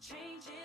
changes